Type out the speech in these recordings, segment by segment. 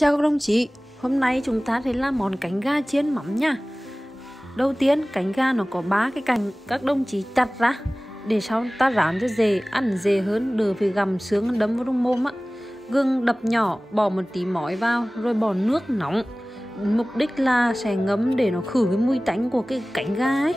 Chào các đồng chí, hôm nay chúng ta sẽ làm món cánh gà chiên mắm nha. Đầu tiên cánh gà nó có ba cái cành các đồng chí chặt ra Để sau ta rán cho dề ăn dề hơn, đỡ phải gầm sướng đấm vào trong mồm á. Gừng đập nhỏ, bỏ một tí mỏi vào, rồi bỏ nước nóng. Mục đích là sẽ ngấm để nó khử cái mùi tánh của cái cánh gà ấy.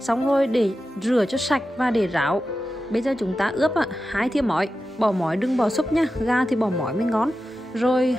Xong rồi để rửa cho sạch và để ráo. Bây giờ chúng ta ướp á, hai thìa mỏi. Bỏ mỏi đừng bỏ súp nha, gà thì bỏ mỏi mới ngon. Rồi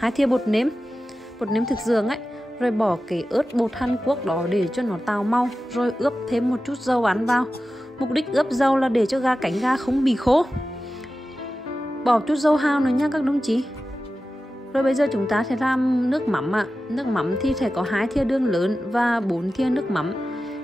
hai thìa bột nêm. Bột nêm thực dường ấy, rồi bỏ cái ớt bột Hàn Quốc đó để cho nó tào mau rồi ướp thêm một chút dầu ăn vào. Mục đích ướp dầu là để cho gà cánh gà không bị khô. Bỏ chút dầu hào nữa nha các đồng chí. Rồi bây giờ chúng ta sẽ làm nước mắm ạ. À. nước mắm thì sẽ có hai thìa đường lớn và bốn thìa nước mắm.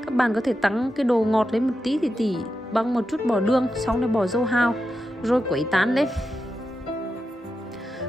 Các bạn có thể tăng cái đồ ngọt lên một tí thì tỉ bằng một chút bỏ đường, xong rồi bỏ dầu hào, rồi quấy tán lên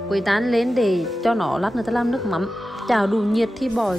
quấy tán lên để cho nó lát người ta làm nước mắm. Chảo đủ nhiệt thì bỏ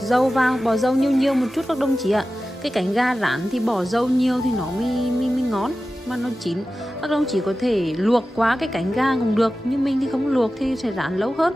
dâu vào bỏ dâu nhiều nhiều một chút các đồng chí ạ. Cái cánh gà rán thì bỏ dâu nhiều thì nó mới, mới, mới ngon mà nó chín. Các đồng chí có thể luộc quá cái cánh gà cũng được nhưng mình thì không luộc thì sẽ rán lâu hơn.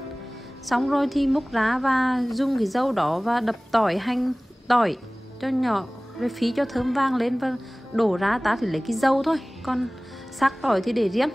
Xong rồi thì múc ra và dùng cái dâu đó và đập tỏi hành tỏi cho nhỏ rồi phí cho thơm vang lên và đổ ra ta thì lấy cái dâu thôi. Còn xác tỏi thì để riêng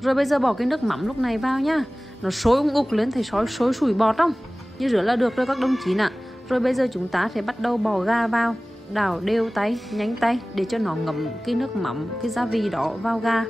rồi bây giờ bỏ cái nước mắm lúc này vào nhá nó sôi ung ục lên thì sôi sôi sủi bọt không? Như rửa là được rồi các đồng chí nè. rồi bây giờ chúng ta sẽ bắt đầu bỏ ga vào. Đảo đều tay nhánh tay để cho nó ngấm cái nước mắm cái gia vị đó vào ga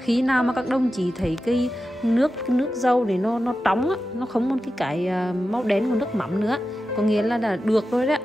khi nào mà các đồng chí thấy cái nước cái nước dâu này nó nó trống á, nó không còn cái cái à, màu đen của nước mắm nữa có nghĩa là đã được rồi đấy.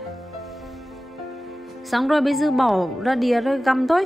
Xong rồi bây giờ bỏ ra đìa rồi găm thôi.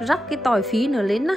Rắc cái tỏi phí nữa lên á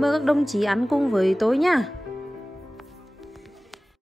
mời các đồng chí ăn cùng với tôi nha.